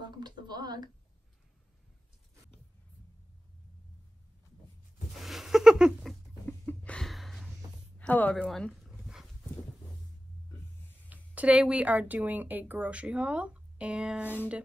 welcome to the vlog. Hello everyone. Today we are doing a grocery haul and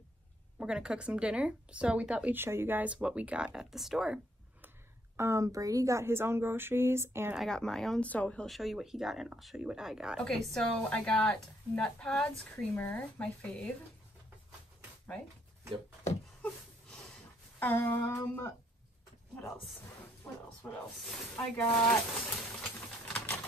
we're gonna cook some dinner. So we thought we'd show you guys what we got at the store. Um, Brady got his own groceries and I got my own, so he'll show you what he got and I'll show you what I got. Okay, so I got Nutpods Creamer, my fave, right? Yep. um, what else? What else? What else? I got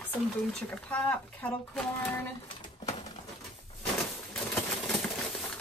some Boom Chicka Pop, kettle corn.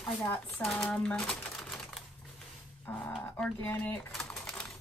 I got some uh, organic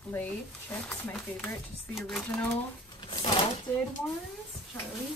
Lay chips, my favorite, just the original salted ones. Charlie.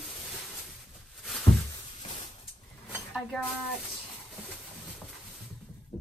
I got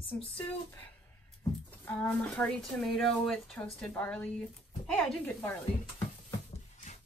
some soup, um, hearty tomato with toasted barley. Hey, I did get barley.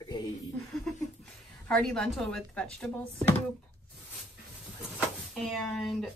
Hey. hearty lentil with vegetable soup, and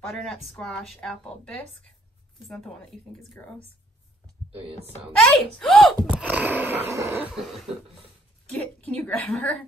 butternut squash apple bisque. Isn't that the one that you think is gross? Oh, yeah, it sounds Hey! Get, can you grab her?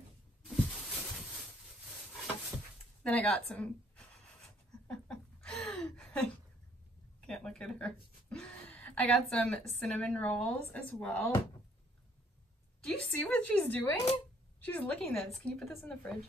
Then I got some. I can't look at her. I got some cinnamon rolls as well. Do you see what she's doing? She's licking this. Can you put this in the fridge?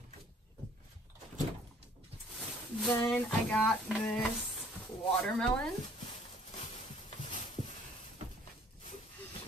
Then I got this watermelon.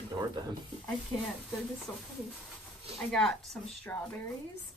Ignore them. I can't. They're just so pretty. I got some strawberries.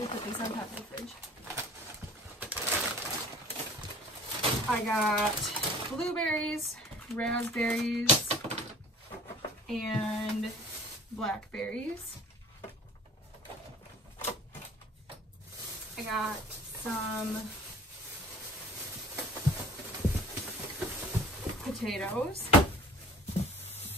Me put these on top of the fridge. I got blueberries, raspberries, and blackberries. I got some potatoes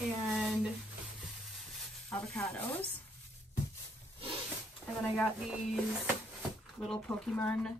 and avocados. And then I got these little Pokemon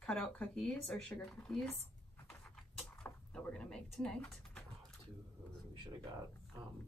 cutout cookies or sugar cookies that we're gonna make tonight. Dude, we should have got um,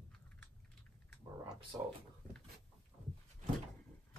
more rock salt.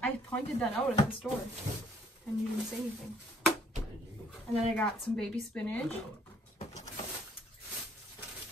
I pointed that out at the store and you didn't say anything. And then I got some baby spinach.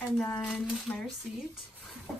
And then my receipt.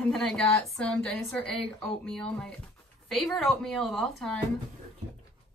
And then I got some dinosaur egg oatmeal, my favorite oatmeal of all time.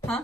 Huh?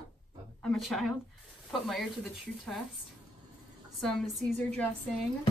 I'm a child. Put Meyer to the true test. Some Caesar dressing.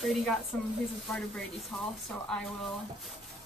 Brady got some, this is part of Brady's haul, so I will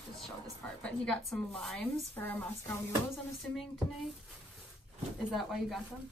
just show this part. But he got some limes for our Moscow mules, I'm assuming, tonight. Is that why you got them?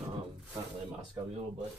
Um, not really Moscow Mule, but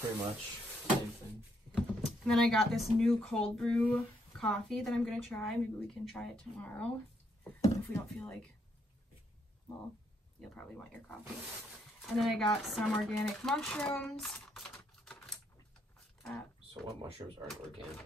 pretty much same thing. And then I got this new cold brew coffee that I'm gonna try. Maybe we can try it tomorrow. If we don't feel like, well, you'll probably want your coffee. And then I got some organic mushrooms. Uh, So what mushrooms aren't organic?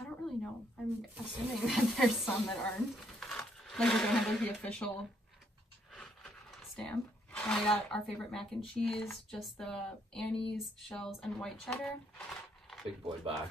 I don't really know. I'm assuming that there's some that aren't. Like we don't have like the official stamp. And I got our favorite mac and cheese, just the Annie's, shells, and white cheddar. Big boy box.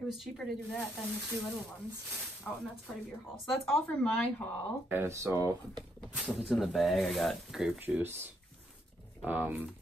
It was cheaper to do that than the two little ones. Oh, and that's part of your haul. So that's all for my haul. And so, since it's in the bag, I got grape juice. Um,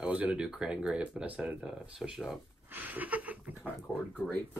I was gonna do cran grape, but I decided to switch it up. Concord grape,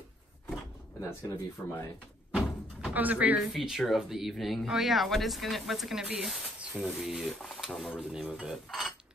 and that's gonna be for my What was your? feature of the evening. Oh yeah, what is gonna? What's it gonna be? It's gonna be I don't remember the name of it,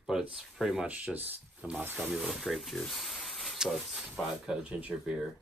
but it's pretty much just Moscow Mule with grape juice. So it's vodka, ginger beer.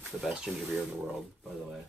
It's the best ginger beer in the world, by the way.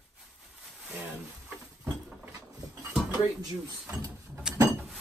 And grape juice.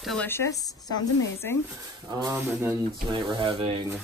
Delicious. Sounds amazing. Um, and then tonight we're having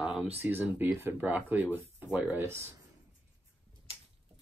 um, seasoned beef and broccoli with white rice.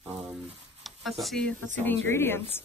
Um, Let's So- see. Let's see the sounds really good. ingredients.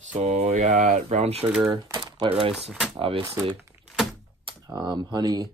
So we got brown sugar, white rice, obviously, um, honey,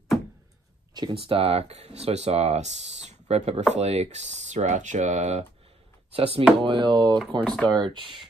chicken stock, soy sauce, red pepper flakes, sriracha, sesame oil, cornstarch,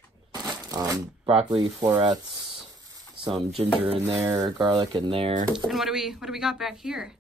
um, broccoli florets, some ginger in there, garlic in there. And what do we what do we got back here?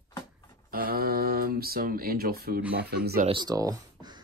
Um, some angel food muffins that I stole.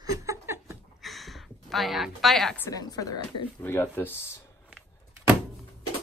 By Um, ac by accident, for the record. We got this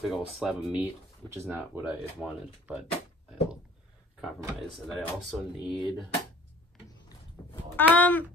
big old slab of meat, which is not what I wanted, but I'll compromise. And I also need. Um,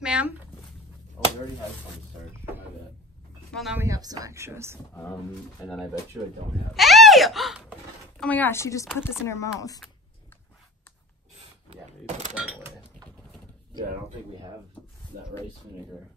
ma'am. Oh, we already have cornstarch. My bad. Well, now we have some extras. Um, and then I bet you I don't have. Hey! Oh my gosh, she just put this in her mouth. Yeah, maybe put that away. Yeah, I don't think we have that rice vinegar.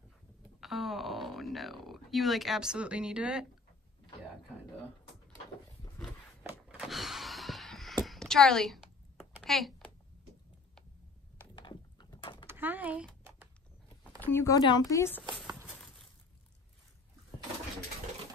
Oh no. You like absolutely needed it? Yeah, kinda. Charlie. Hey. Hi. Can you go down, please?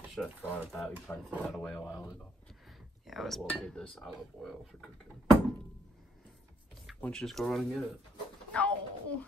Should have thought of that. We probably threw that away a while ago. Yeah, it was. We'll need this olive oil for cooking. Why don't you just go run and get it? No.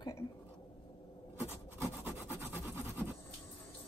Okay.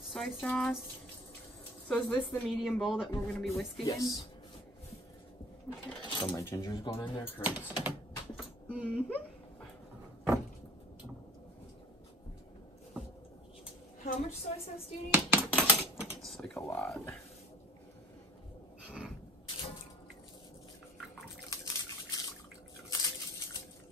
Soy sauce. So is this the medium bowl that we're gonna be whisking Yes. in? Okay. So my ginger's going in there, Curtis. Mm-hmm. How much soy sauce do you need? It's like a lot.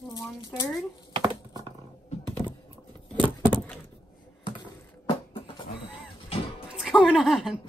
One third. On?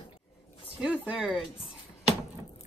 Two thirds.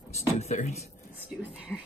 It's two thirds. It's two thirds.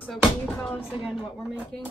So can you tell us again what we're making?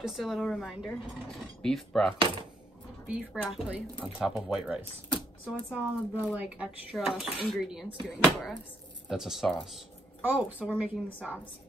Just a little reminder. Beef broccoli Beef broccoli. on top of white rice. So what's all of the like extra ingredients doing for us? That's a sauce. Oh, so we're making the sauce.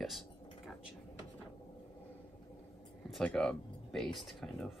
Yes. Gotcha. It's like a based kind of.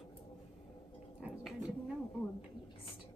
That is what I didn't know. Oh, a beast.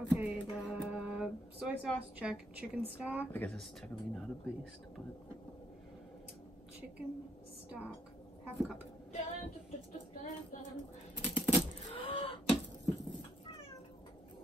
Okay, the soy sauce, check. Chicken stock. I guess it's technically not a based, but Chicken stock. Half a cup.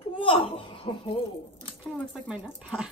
Whoa! This kind of looks like my nut pot.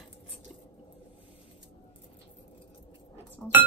That smells good.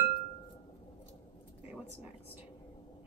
Okay, what's next?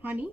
Honey.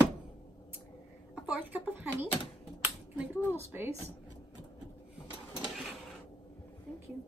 A fourth cup of honey. Can I get a little space? Thank you.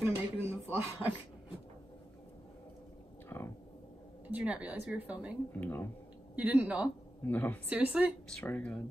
I don't gonna make it in the vlog. oh Did you not realize we were filming? no, You didn't know? no. Seriously? Swear to God.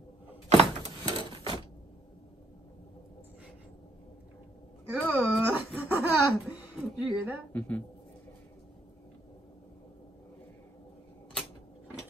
Ugh. Did you hear that? Mm-hmm.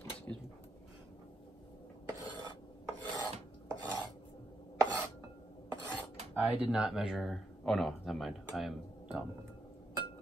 Excuse me. I did not measure. Oh no, never mind. I am dumb.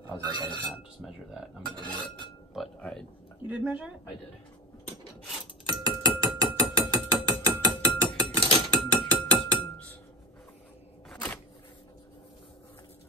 I was like, I did not just measure that. I'm gonna do it, but I, You did measure it? I did.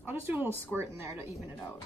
I'll just do a little squirt in there to even it out.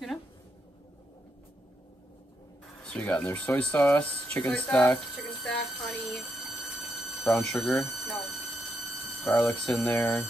You know? So we got in there soy sauce, chicken Soy stock, sauce, chicken stock, honey. brown sugar, No. garlic's in there.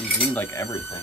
You need like everything.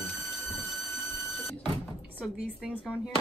So these things go in here?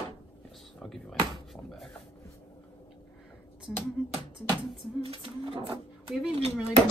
Yes, I'll give you my phone back. We haven't even really been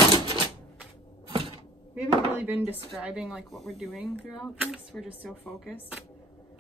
we haven't really been describing like what we're doing throughout this. We're just so focused.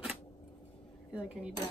I feel like I need to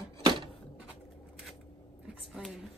explain.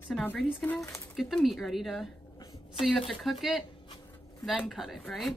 So now Brady's gonna get the meat ready to so you have to cook it, then cut it, right?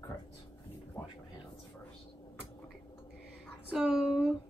Correct. I need to wash my hands first. So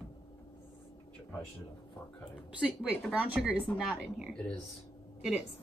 I Probably should have done fork cutting. see wait, the brown sugar is not in here. It is. It is.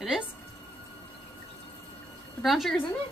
It is? The brown sugar's in it?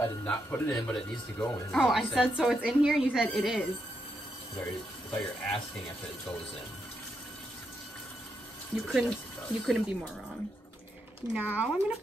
I did not put it in, but it needs to go in. Oh, I said so it's in here and you said it is. Sorry, I thought you were asking if it goes in. You Which couldn't yes, it does. you couldn't be more wrong. Now I'm gonna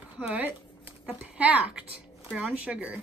put the packed brown sugar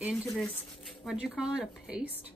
into this what'd you call it? A paste?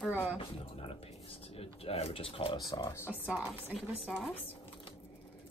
Or a, No, not a paste. It, I would just call it a sauce. a sauce. Into the sauce.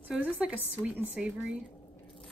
So is this like a sweet and savory?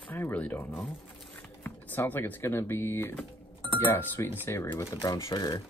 I really don't know. It sounds like it's gonna be, yeah, sweet and savory with the brown sugar.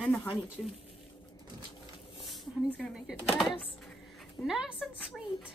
And the honey too. The honey's gonna make it nice, nice and sweet.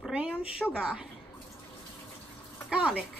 Brown sugar, garlic,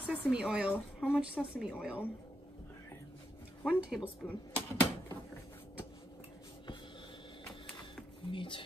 sesame oil. How much sesame oil? One tablespoon. Meat.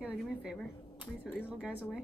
Kayla, do me a favor. Can you throw these little guys away?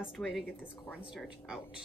Best way to get this cornstarch out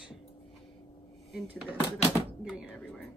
into this without getting it everywhere?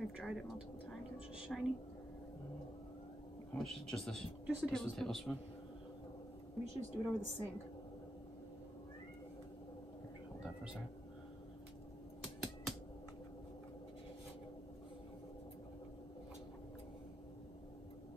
I've dried it multiple times. It's just shiny. Mm. How much is just this? Just a Just a tablespoon. tablespoon? We should just do it over the sink. Hold that for a second.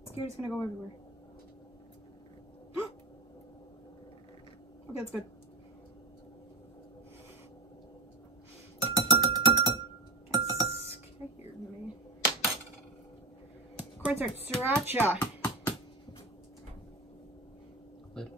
Scared it's gonna go everywhere. okay, that's good. Guys, scared me. Cornstarch sriracha. Lid.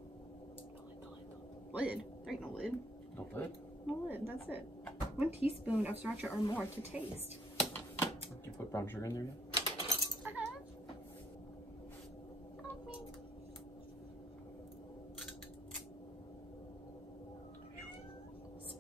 Lid. There ain't no lid. No lid? No lid. That's it. One teaspoon of sriracha or more to taste. Did you put brown sugar in there yet?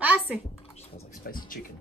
Spicy. smells like spicy chicken.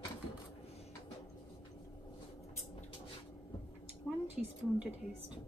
One teaspoon to taste.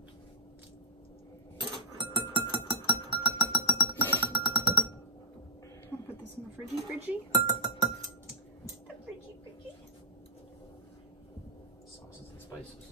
I'll put this in the fridgy fridgy. The fridgy fridgy. Sauces and spices.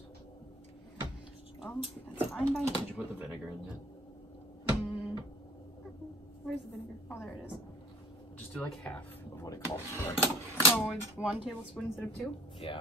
Well, that's fine by me. Did you put the vinegar in yet? Mm. Where's the vinegar? Oh, there it is. Just do like half of what it calls for. So it's one tablespoon instead of two? Yeah.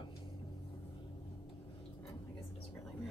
I guess it doesn't really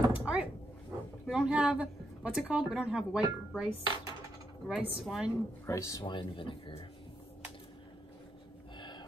matter. All right. We don't have, what's it called? We don't have white rice, rice wine. Rice wine vinegar.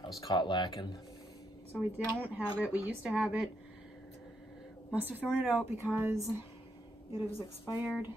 I was caught lacking. So we don't have it. We used to have it. Must have thrown it out because it was expired.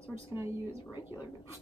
So we're just gonna use regular vin-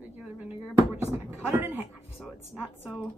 regular vinegar, but we're just gonna cut it in half so it's not so.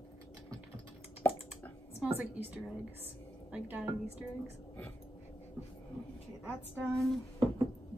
It smells like Easter eggs, like dying Easter eggs. Okay, that's done.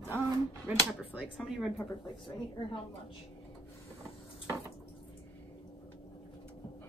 Done. Red pepper flakes. How many red pepper flakes do I need, or how much?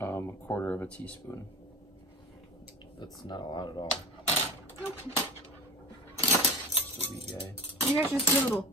Um, a quarter of a teaspoon. That's not a lot at all. Nope. Just a wee guy. You guys just do a little.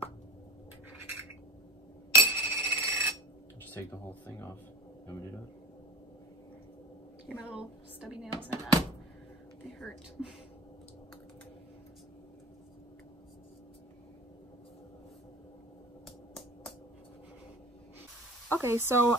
Just take the whole thing off. You want me to do it? Get my little stubby nails in that. Uh, they hurt. okay, so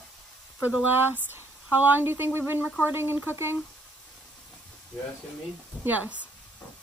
for the last, how long do you think we've been recording and cooking? You asking me? Yes,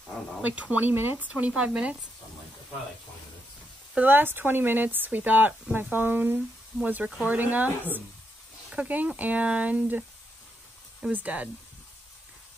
I don't know. like 20 minutes, 25 minutes. something like that. Probably like 20 minutes. For the last 20 minutes, we thought my phone was recording us cooking and it was dead.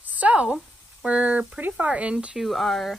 So, we're pretty far into our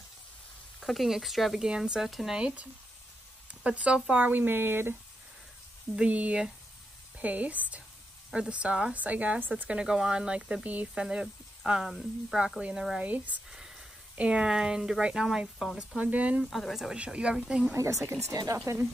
cooking extravaganza tonight. But so far we made the paste or the sauce, I guess, that's going to go on like the beef and the um, broccoli and the rice. And right now my phone is plugged in. Otherwise I would show you everything. I guess I can stand up and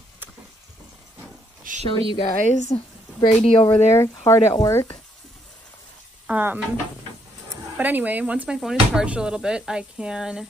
show you guys. Brady over there, hard at work. Um, But anyway, once my phone is charged a little bit, I can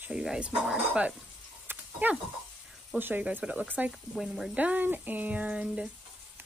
show you guys more. But yeah, we'll show you guys what it looks like when we're done. And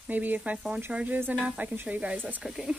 maybe if my phone charges enough, I can show you guys us cooking.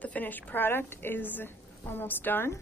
The finished product is almost done.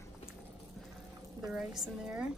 The rice in there.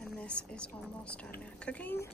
And this is almost done cooking.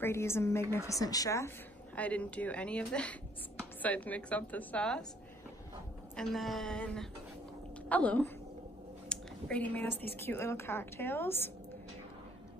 Brady is a magnificent chef. I didn't do any of this besides mix up the sauce. And then, hello. Brady made us these cute little cocktails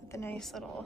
with the nice little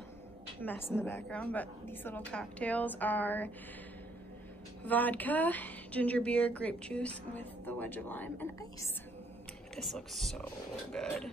mess in the background, but these little cocktails are vodka, ginger beer, grape juice with the wedge of lime and ice. This looks so good.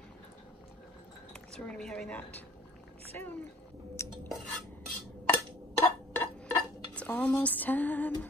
So we're gonna be having that soon. It's almost time.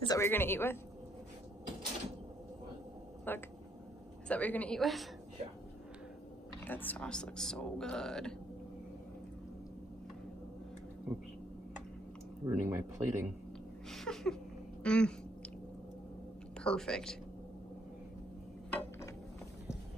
Is that what you're gonna eat with? Look. Is that what you're gonna eat with? Yeah. That sauce looks so good. Oops. Ruining my plating. Mm. Perfect.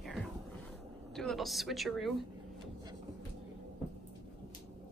Here. Do a little switcheroo.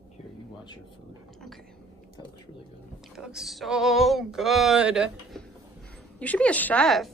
Here, you watch your food. Okay. That looks really good. That looks so good. You should be a chef.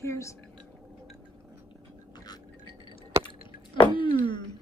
Cheers. Mmm.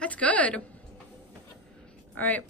That's good. All right.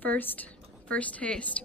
First, first taste.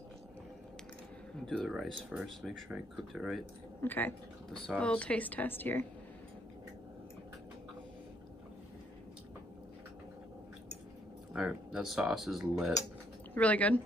Do the rice first. Make sure I cooked it right. Okay. The A little taste test here. All right, that sauce is lit. Really good.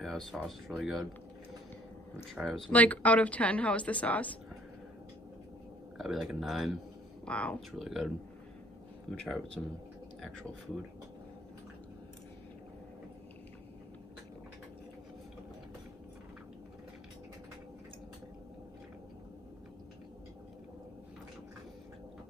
Yeah, sauce is really good. I'm gonna try it with some. Like out of 10, how is the sauce? Gotta be like a nine. Wow. It's really good. I'm gonna try it with some actual food.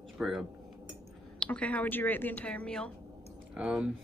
It's pretty good. Okay, how would you rate the entire meal? Um,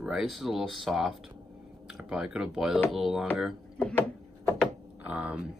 the rice is a little soft. I probably could have boiled it a little longer. Mhm. Um,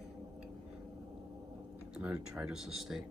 I'm gonna try just a steak.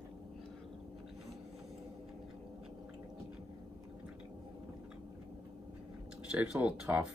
Steak's a little tough.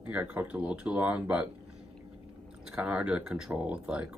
I think I cooked a little too long, but it's kind of hard to control with like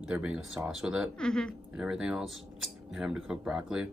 there being a sauce with it Mm-hmm. and everything else, and having to cook broccoli.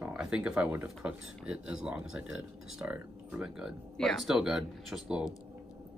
So I think if I would have cooked it as long as I did to start, it would have been good. But Yeah. it's still good. It's just a little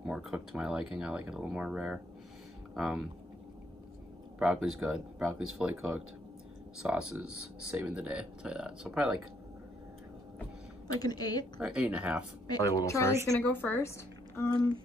more cooked to my liking. I like it a little more rare. Um, broccoli's good. Broccoli's fully cooked. Sauce is saving the day. I'll tell you that. So probably like, Like an eight? probably eight and a half. Eight- Probably will go Charlie's first. gonna go first. Um,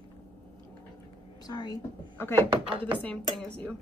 sorry. Okay, I'll do the same thing as you.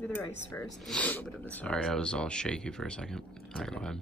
Do the rice first. Just a little bit of the sauce. Sorry, I was all shaky for a second. All right, go ahead.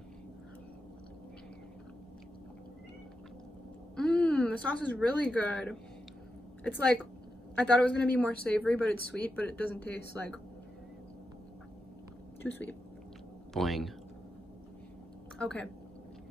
Mmm, the sauce is really good. It's like, I thought it was gonna be more savory, but it's sweet, but it doesn't taste like too sweet. Boing. Okay.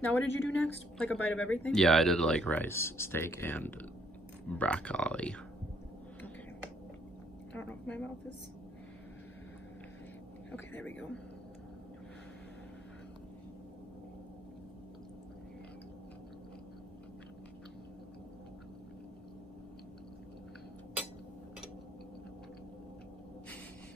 Now what did you do next? Like a bite of everything? Yeah, I did like rice, steak, and broccoli. Okay. I don't know if my mouth is. Okay, there we go.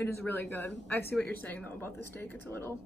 It is really good. I see what you're saying though about the steak. It's a little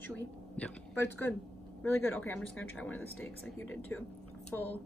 chewy. Yeah. But it's good. Really good. Okay, I'm just gonna try one of the steaks like you did too. Full,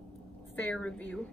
fair review.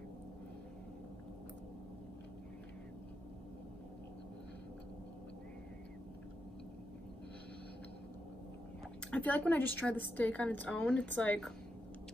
I feel like when I just try the steak on its own, it's like,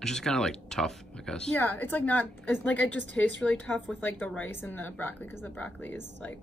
It's just kind of like tough, I guess. yeah, it's like not, it's like it just tastes really tough with like the rice and the broccoli because the broccoli is like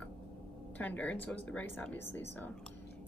tender and so is the rice obviously. So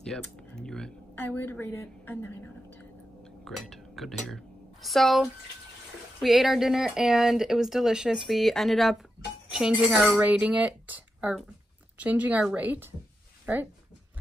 Yep, you're right. I would rate it a 9 out of 10. Great. Good to hear. So we ate our dinner and it was delicious. We ended up changing our rating it, our changing our rate, right?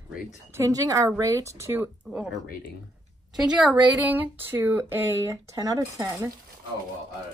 Rate. Changing our rate to, oh, Our rating. changing our rating to a 10 out of 10. Oh well, uh,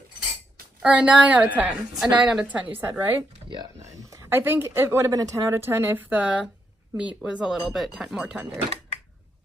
Or a 9 out of 10. A 9 out of 10, you said, right? yeah, nine. I think it would have been a 10 out of 10 if the meat was a little bit ten- more tender.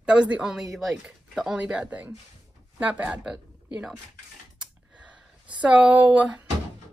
That was the only, like, the only bad thing. Not bad, but, you know. So,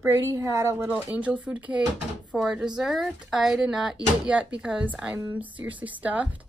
Brady had a little angel food cake for dessert. I did not eat it yet because I'm seriously stuffed.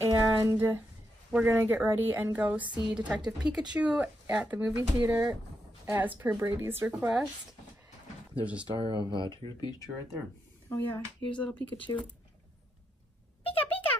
And we're gonna get ready and go see Detective Pikachu at the movie theater as per Brady's request. There's a star of uh, Tiger Pikachu right there. Oh yeah, here's little Pikachu. Pika Pika!